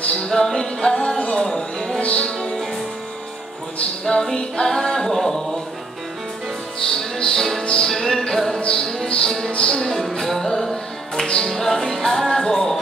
我知道你爱我，耶稣，我知道你爱我。此时此刻，此时此刻，我知道你爱我，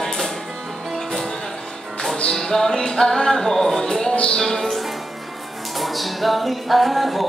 我知道你爱我，耶稣，我知道你爱我。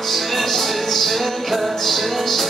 此时此刻，此时，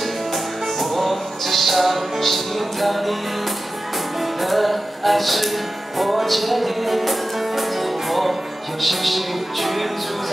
我只想心靠你，你的爱是我坚定，我用信心居住在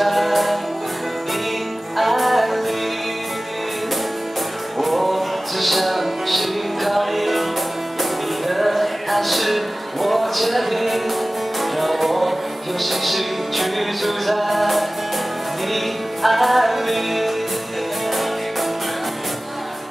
你。爱里，我只想信靠你，你的爱是我坚定，让我有信心居住在你爱里。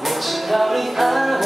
我知道你爱我，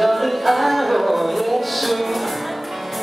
道你爱我，耶稣，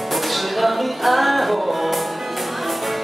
我知道你爱我。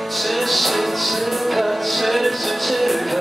此时此刻，此时此刻，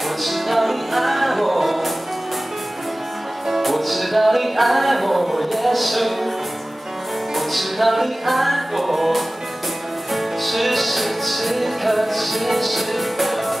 我知道你爱我，我知道你爱我，耶稣，我知道你爱我。此时此刻，此时，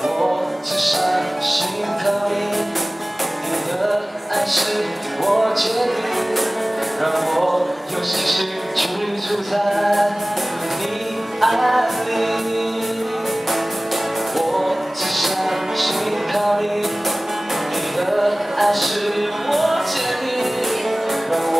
我只想心疼，你的爱是我决定，让我用心事去住在你爱里。我只想心靠你，你的爱是我决定，让我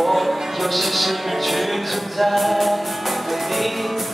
用心事去住在你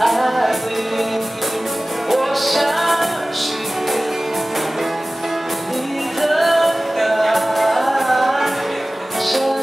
爱里。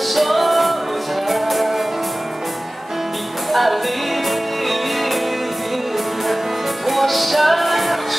深锁在你爱里。我相信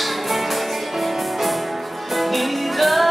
你的。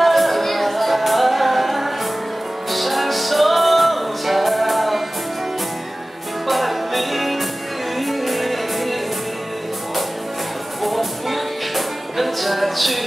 摘去你的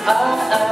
你是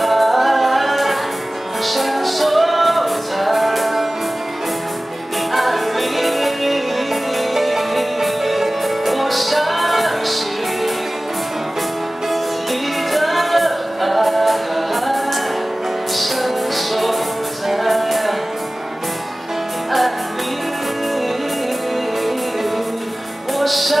我相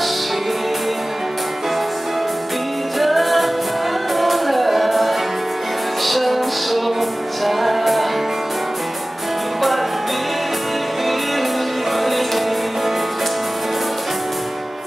信，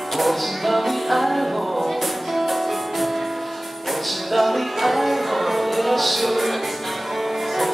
我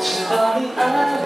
知道你爱我。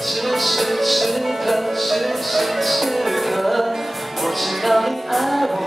此时此刻，此时此刻，我知道你爱我，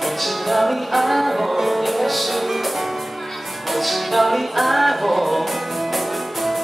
我知道你爱我，也是，我知道你爱我，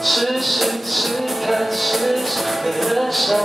时时刻刻深深地想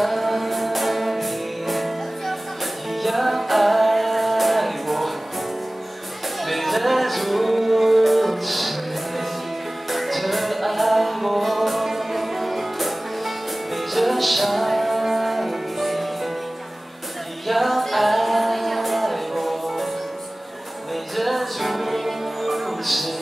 你，一样爱我，没得妒忌的爱我，没得伤。Hallelujah.